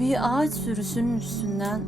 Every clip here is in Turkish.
Bir ağaç sürüsünün üstünden,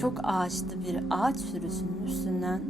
çok ağaçlı bir ağaç sürüsünün üstünden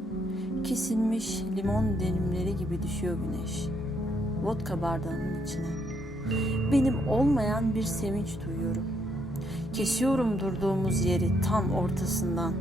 kesilmiş limon dilimleri gibi düşüyor güneş. Vodka bardağının içine. Benim olmayan bir sevinç duyuyorum. Kesiyorum durduğumuz yeri tam ortasından.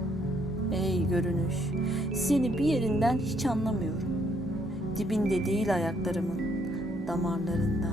Ey görünüş, seni bir yerinden hiç anlamıyorum. Dibinde değil ayaklarımın, damarlarında,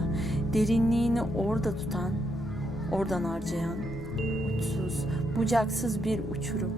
derinliğini orada tutan, oradan harcayan, uçsuz, bucaksız bir uçurum.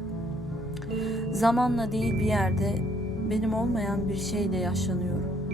Zamanla değil bir yerde benim olmayan bir şeyle yaşlanıyorum.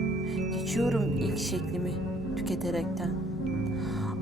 Geçiyorum ilk şeklimi tüketerekten.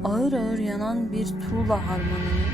Ağır ağır yanan bir tuğla harmanını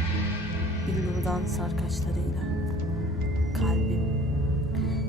billurdan sarkaçlarıyla. Kalbim,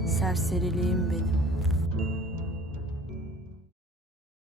serseriliğim benim.